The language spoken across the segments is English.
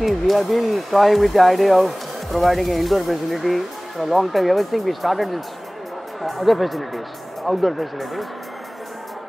See, we have been toying with the idea of providing an indoor facility for a long time. Everything we started with uh, other facilities, outdoor facilities.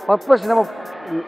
Purpose, number,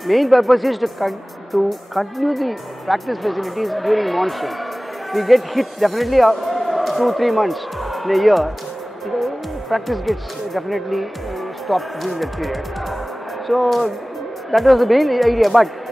main purpose is to, con- to continue the practice facilities during monsoon. We get hit definitely uh, two, three months in a year. Practice gets definitely uh, stopped during that period. So that was the main idea. But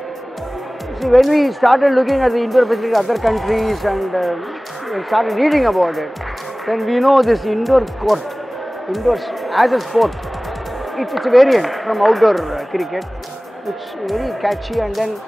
See, when we started looking at the indoor facility in other countries and uh, started reading about it, then we know this indoor court, indoors as a sport, it, it's a variant from outdoor uh, cricket, It's very catchy. And then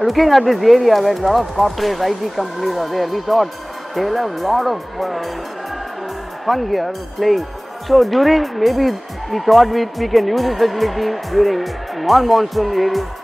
looking at this area where a lot of corporate IT companies are there, we thought they'll have a lot of uh, fun here playing. So during maybe we thought we, we can use this facility during non-monsoon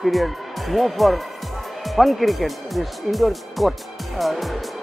period more for fun cricket, this indoor court. Uh,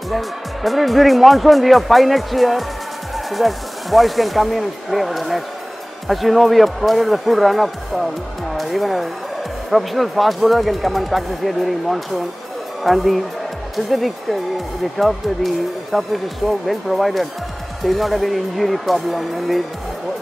then during monsoon we have five nets here so that boys can come in and play over the nets. As you know, we have provided the full run up. Um, uh, even a professional fast bowler can come and practice here during monsoon. And the synthetic, uh, the turf, the surface is so well provided, they will not have any injury problem when we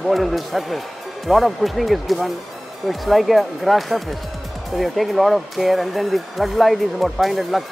bowl in this surface. A lot of cushioning is given, so it's like a grass surface. So we have taken a lot of care and then the floodlight is about 500 lux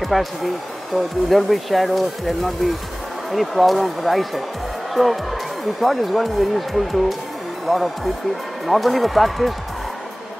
capacity. So there will be shadows, there will not be any problem for the eyesight. So we thought it's going to be useful to a lot of people, not only for practice,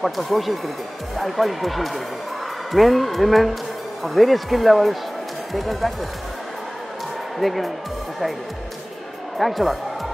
but for social cricket. I call it social cricket. Men, women of various skill levels, they can practice. They can decide. Thanks a lot.